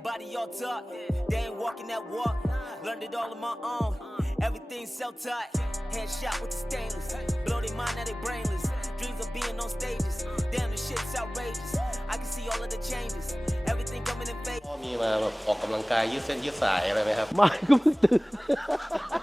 Everybody all talk, they ain't walking that walk. Learned it all on my own. Everything self-taught. Headshot with the stainless. Blow their mind that they brainless. Dreams of being on stages. Damn, the shit's outrageous. I can see all of the changes. Everything coming in phase. พ่อมีมาแบบออกกำลังกายยืดเส้นยืดสายอะไรไหมครับ ไม่ก็เพิ่งตื่น เ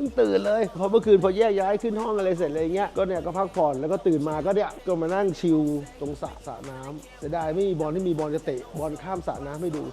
พิ่งตื่นเลยพอเมื่อคืนพอแยกย้ายขึ้นห้องอะไรเสร็จอะไรเงี้ยก็เนี่ยก็พักผ่อนแล้วก็ตื่นมาก็เนี่ยก็มานั่งชิลตรงสระสระน้ำเสียดายไม่มีบอลที่มีบอลจะเตะบอลข้ามสระน้ำให้ดู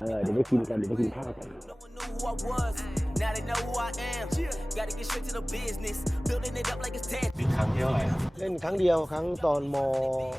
เออเดี๋ยวไปกินกันเดี๋ยวไปกินข้าวกัน No one knew who I was. Now they know who I am. Gotta get straight to the business. Building it up like it's 10. ครั้งที่เท่าไหร่ครับ เล่นครั้งเดียวครั้งตอนม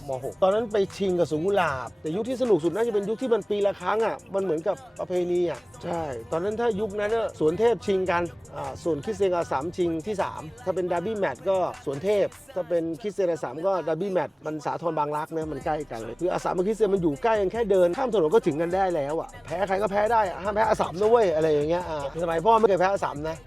มหกตอนนั้นไปชิงกับสุกุหลาบ แต่ยุคที่สนุกสุดน่าจะเป็นยุคที่มันปีละครั้งอะมันเหมือนกับประเพณีอะใช่ ตอนนั้นถ้ายุคนั้นน่ะสวนเทพชิงกันอ่าส่วนคริสเตียนอาสามชิงที่ 3 ถ้าเป็นดาร์บี้แมตช์ก็สวนเทพ ถ้าเป็นคริสเตียนอาสามก็ดาร์บี้แมตช์มันสาทรบางรักนะมันใกล้กันเลยคืออาสามกับคริสเตียนมันอยู่ใกล้กันแค่เดินข้ามถนนก็ถึงกันได้แล้วอะแพ้ใครก็แพ้ได้ห้ามแพ้อาสามนะเว้ยอะไรอย่างเงี้ยอ่าสมัยพ่อไม่เคยแพ้อาสามนะ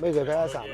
ไม่เคยแพ้อาสาม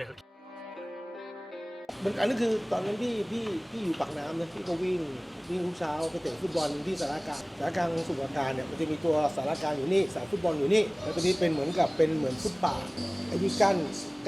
มันอันนี้คือตอนนั้นพี่พี่พี่อยู่ปากน้ำนะพี่ก็วิ่งวิ่งทุกเช้าไปเตะฟุตบอลที่สารากลางสารากลางสุขการเนี่ยมันจะมีตัวสารากลางอยู่นี่สามฟุตบอลอยู่นี่แล้วตัวนี้เป็นเหมือนกับเป็นเหมือนฟุตบาทไอ้ที่กั้น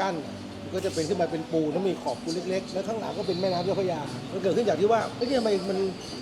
กั้นมันก็จะเป็นขึ้นมาเป็นปูนแล้วมีขอบปูนเล็กๆ แล้วข้างหลังก็เป็นแม่น้ำเจ้าพระยามันเกิดขึ้นจากที่ว่าเอ้ยทำไมมัน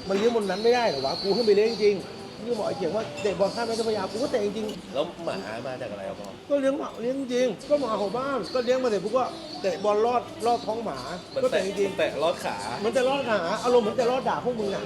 มันเลี้ยงบนนั้นไม่ได้เหรอวะกูขึ้นไปเลี้ยงจริง ๆนี่บอกไอ้เขียงว่าเตะบอลข้ามแม่น้ำเจ้าพระยากูก็เตะจริงๆแล้วหมามาจากอะไรครับพ่อก็เลี้ยงหมาเลี้ยงจริงก็หมาของบ้านก็เลี้ยงมาเสร็จปุ๊บก็เตะบอลลอดลอดท้องหมาก็เตะจริงแตะรอดขาๆมันจะลอดขาอารมณ์เหมือนจะลอดด่าพวกมึงอะ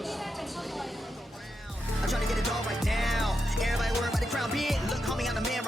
I'm trying to get it all right now. Everybody worry about the crown being. Look, homie, I'm the man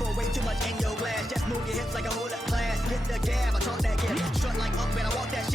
pour way too much in your glass. Just move your hips like a whole class. Hit the gab, I talk that gap. Strut like up and I walk that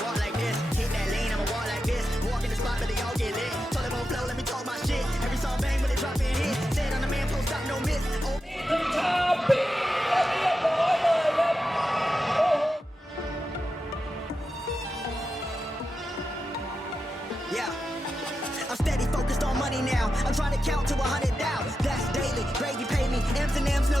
I'm trying to count to a hundred down. That's daily. Gravy pay me. M's and M's no.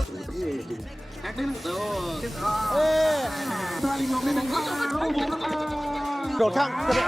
โดดข้ามก็ได้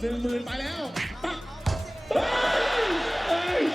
หนึ่งหมื่นไปแล้วปั๊บ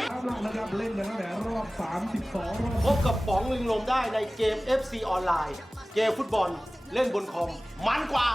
ครับเรานะครับเล่นกันตั้งแต่รอบ 32รอบ พบกับป๋องลิงลมได้ในเกม FC ออนไลน์ เกมฟุตบอล เล่นบนคอมมันกว่า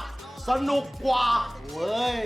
สนุกกว่าเว้ย